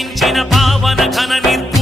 కరుణించిన పావన ఘన నిర్భ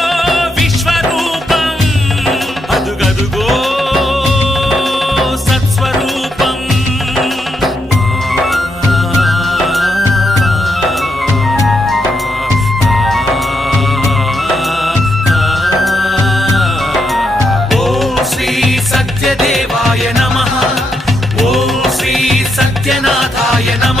సత్యనాథాయ నమ.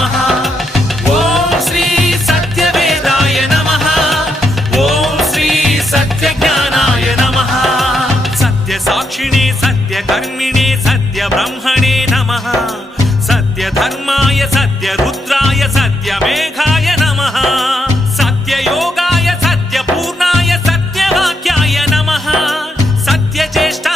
ఓం శ్రీ సత్యవేదాయ నమ. ఓం శ్రీ సత్యజ్ఞానాయ నమ. సత్య సాక్షిణి సత్య కర్మిణి సత్య బ్రహ్మణే నమ. సత్య ధర్మాయ సత్య రుద్ర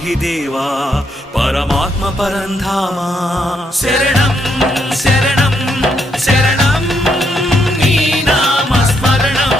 పాహి దేవా పరమాత్మ పరంధామా. శరణం శరణం శరణం నీ నామస్మరణం.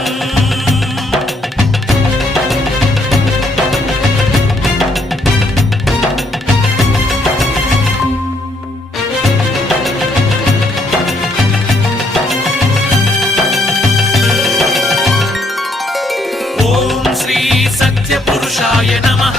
ఓం శ్రీ సత్యపురుషాయ నమః.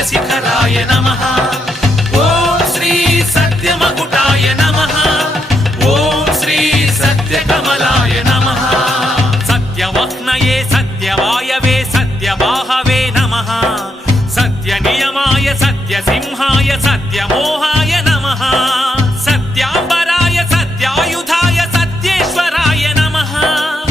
సత్యశిఖరాయ నమ. ఓం శ్రీ సత్యమకుటాయ నమ.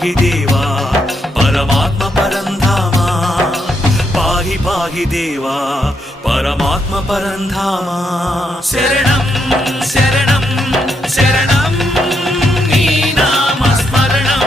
పాహి దేవా పరమాత్మ పరంధామా పాహి పాహి దేవా పరమాత్మ పరంధామా శరణం శరణం శరణం నీ నామస్మరణం.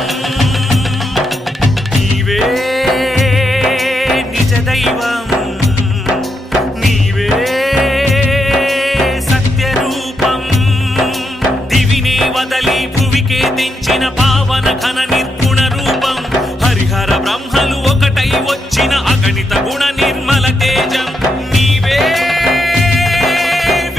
నీవే నిజ దైవం. నీవే సత్యరూపం దివినే వదలి భువికే పావన ఘన నిర్గుణ esta cuna